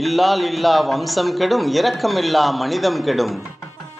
இல்லால் இல்லா வம்சம் கெடும் இரக்கமில்லா மனிதம் கெடும்.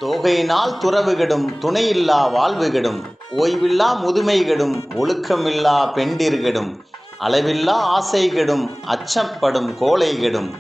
தோகையினால் துறவு கெடும் துணையில்லா வாழ்வு கெடும். ஓய்வில்லா முதுமை கெடும் ஒழுக்கமில்லா பெண்டிர் கெடும். அளவில்லா ஆசை கெடும் அச்சப்படும் கோலை கெடும்.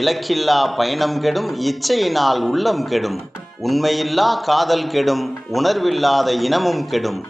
இலக்கில்லா பயணம் கெடும் இச்சையினால் உள்ளம் கெடும். உண்மையில்லா காதல் கெடும் உணர்வில்லாத இனமும் கெடும்.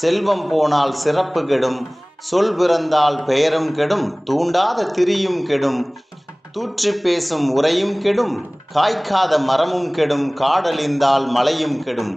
செல்வம் போனால் சிறப்பு கெடும் சொல் பிறந்தால் பெயரும் கெடும் தூண்டாத திரியும் கெடும். தூற்றி பேசும் உரையும் கெடும் காய்க்காத மரமும் கெடும் காடழிந்தால் மலையும் கெடும்.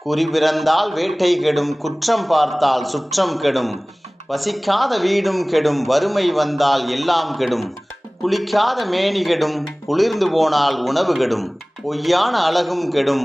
குறி பிறந்தால் வேட்டை கெடும் குற்றம் பார்த்தால் சுற்றம் கெடும். வசிக்காத வீடும் கெடும் வறுமை வந்தால் எல்லாம் கெடும். குளிக்காத மேனி கெடும் குளிர்ந்து போனால் உணவு கெடும். பொய்யான அழகும் கெடும்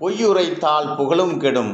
பொய்யுரைத்தால் புகழும் கெடும்.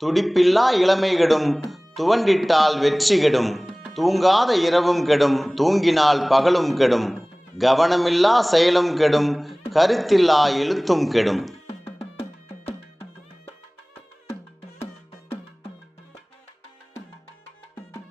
துடிப்பில்லா இளமை கெடும் துவண்டிட்டால் வெற்றி கெடும். தூங்காத இரவும் கெடும் தூங்கினால் பகலும் கெடும். கவனமில்லா செயலும் கெடும் கருத்தில்லா எழுத்தும் கெடும்.